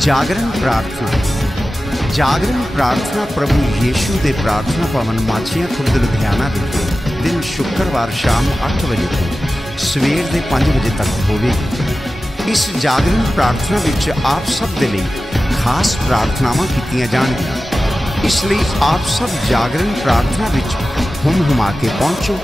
ਜਾਗਰਣ ਪ੍ਰਾਰਥਨਾ। ਜਾਗਰਣ ਪ੍ਰਾਰਥਨਾ ਪ੍ਰਭੂ ਯੀਸ਼ੂ ਦੇ ਪ੍ਰਾਰਥਨਾ ਭਵਨ ਮਾਛੀਆਂ ਖੁਰਦ ਲੁਧਿਆਣਾ ਵਿਖੇ ਦਿਨ ਸ਼ੁੱਕਰਵਾਰ ਸ਼ਾਮ 8 ਵਜੇ ਤੋਂ ਸਵੇਰ ਦੇ 5 ਵਜੇ ਤੱਕ ਹੋਵੇਗੀ। ਇਸ ਜਾਗਰਣ ਪ੍ਰਾਰਥਨਾ ਵਿੱਚ ਆਪ ਸਭ ਦੇ ਲਈ ਖਾਸ ਪ੍ਰਾਰਥਨਾਵਾਂ ਕੀਤੀਆਂ ਜਾਣਗੀਆਂ। ਇਸ ਲਈ ਆਪ ਸਭ ਜਾਗਰਣ ਪ੍ਰਾਰਥਨਾ ਵਿੱਚ ਹੁਮ ਹੁਮਾ ਕੇ ਪਹੁੰਚੋ।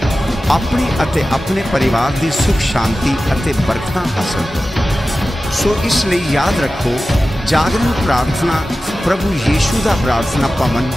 ਆਪਣੇ ਅਤੇ ਆਪਣੇ ਪਰਿਵਾਰ ਦੀ ਸੁਖ ਸ਼ਾਂਤੀ ਅਤੇ ਬਰਕਤਾਂ ਹਾਸਲ ਕਰੋ। ਸੋ ਇਸ ਲਈ ਯਾਦ ਰੱਖੋ ਜਾਗਰਣ ਪ੍ਰਾਰਥਨਾ ਪ੍ਰਭੂ ਯੀਸ਼ੂ ਦਾ ਪ੍ਰਾਰਥਨਾ ਭਵਨ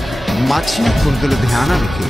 ਮਾਛੀਆਂ ਖੁਰਦ ਲੁਧਿਆਣਾ ਵਿਖੇ।